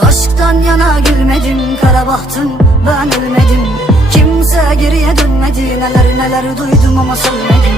Aşktan yana gülmedim kara bahtım ben ölmedim. Kimse geriye dönmedi neler neler duydum ama söylemedim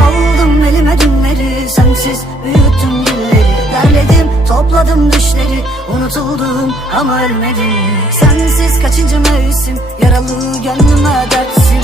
Aldım elime dünleri sensiz büyüttüm gülleri Derledim topladım düşleri unutuldum ama ölmedim. Sensiz kaçıncı mevsim yaralı gönlüme dertsin.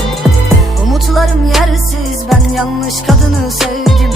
Umutlarım yersiz ben yanlış kadını sevdim.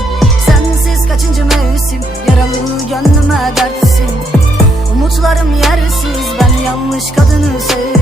Sensiz kaçıncı mevsim yaralı gönlüme dertsin Umutlarım yersiz ben yanlış kadını sevdim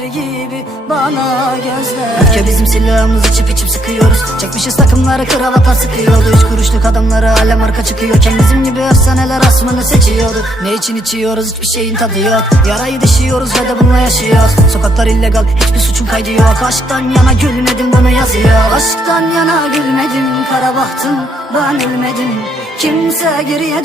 der gibi bana gözler. Öfke bizim silahımız içip içip sıkıyoruz. Çekmişiz takımları kravatlar sıkıyordu. Üç kuruşluk adamlara alem arka çıkıyorken Bizim gibi efsaneler asmını seçiyordu. Ne için içiyoruz? Hiçbir şeyin tadı yok. Yarayı dişiyoruz ve de bununla yaşıyoruz Sokaklar illegal hiçbir suçun kaydı yok. Aşktan yana gülmedim bunu yazıyor. Aşktan yana gülmedim kara bahtım ben ölmedim. Kimse geriye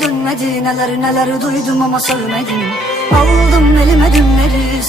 dönmedi. Neler neler duydum ama dünleri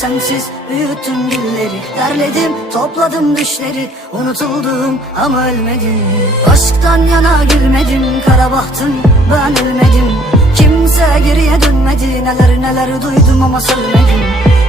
sensiz büyüttüm gülleri Derledim topladım düşleri. Unutuldum ama ölmedim. Aşktan yana gülmedim kara bahtım ben ölmedim. Kimse geriye dönmedi neler neler duydum ama söylemedim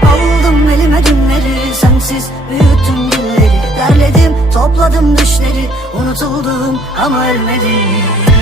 Aldım elime dünleri sensiz büyüttüm gülleri. Derledim topladım düşleri. Unutuldum ama ölmedim